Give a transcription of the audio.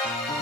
す